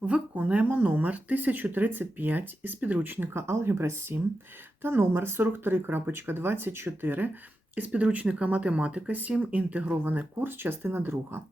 Виконуємо номер 1035 із підручника Алгебра 7 та номер 43.24 із підручника Математика 7. Інтегрований курс, частина 2.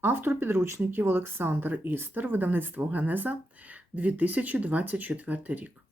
Автор підручників Олександр Істер, видавництво Генеза 2024 рік.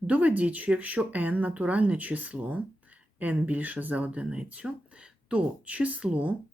Доведіть, що якщо n натуральне число, n більше за одиницю, то число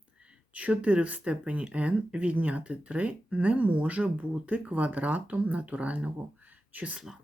4 в степені n відняти 3 не може бути квадратом натурального числа.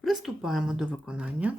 Приступаємо до виконання.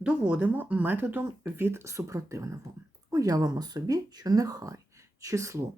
Доводимо методом від супротивного. Уявимо собі, що нехай число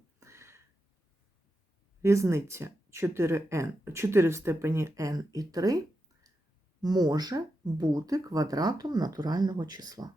різниця 4n, 4 в степені n і 3 може бути квадратом натурального числа.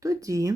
Тоді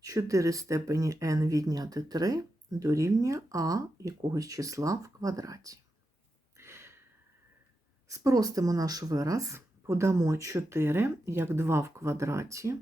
4 степені n відняти 3 дорівнює а якогось числа в квадраті. Спростимо наш вираз, подамо 4 як 2 в квадраті.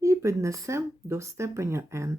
І піднесемо до степеня n.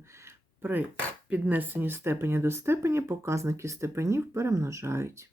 При піднесенні степені до степені показники степенів перемножають.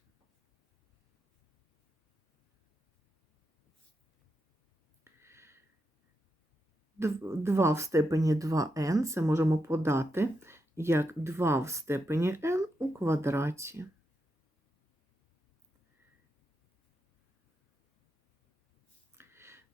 2 в степені 2n це можемо подати як 2 в степені n у квадраті.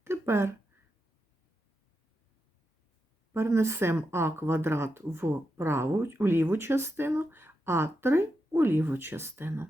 Тепер перенесемо а квадрат в праву, в ліву частину, а 3 у ліву частину.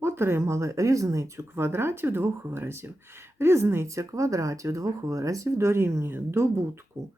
Отримали різницю квадратів двох виразів. Різниця квадратів двох виразів дорівнює добутку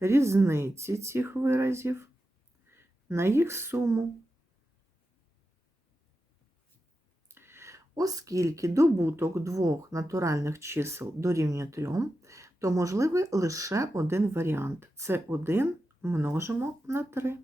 різниці цих виразів на їх суму. Оскільки добуток двох натуральних чисел дорівнює 3, то можливий лише один варіант. Це 1 множимо на 3.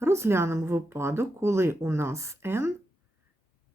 Розглянемо випадок, коли у нас n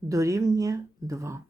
дорівнює 2.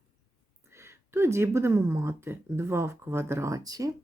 Тоді будемо мати 2 в квадраті,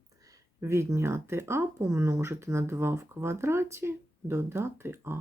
відняти а, помножити на 2 в квадраті, додати а.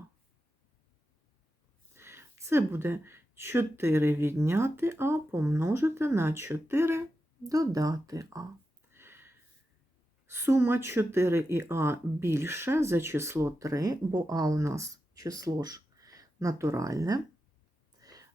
Це буде 4 відняти а, помножити на 4, додати а. Сума 4 і а більше за число 3, бо а у нас число ж натуральне,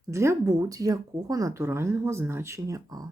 для будь-якого натурального значення а.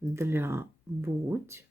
Для будь-якого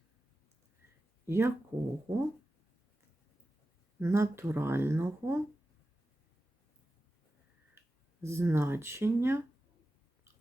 натурального значення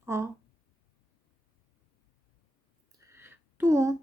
А, то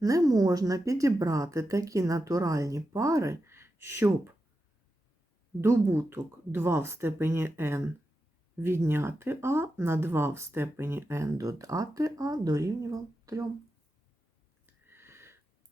не можна підібрати такі натуральні пари, щоб добуток 2 в степені n відняти А на 2 в степені n додати А дорівнював 3.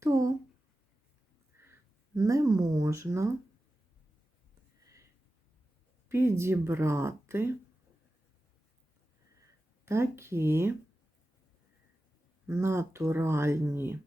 То не можна підібрати такі натуральні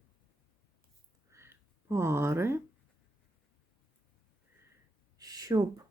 пари, щоб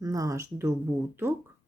наш добуток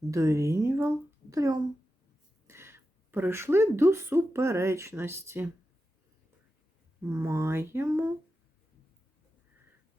дорівнював трьом. Прийшли до суперечності. Маємо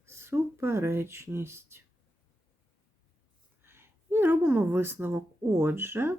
суперечність. І робимо висновок. Отже,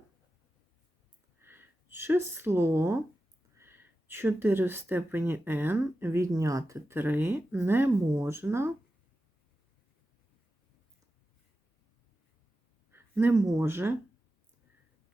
число 4 в степені n відняти 3 не можна, не може,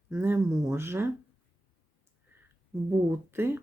не може бути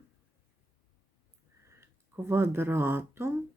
квадратом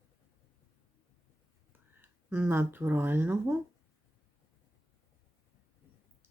натурального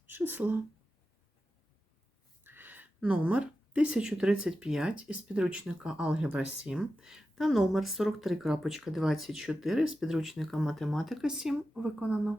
числа. Номер 1035 із підручника Алгебра 7 та номер 43.24 з підручника Математика 7 виконано.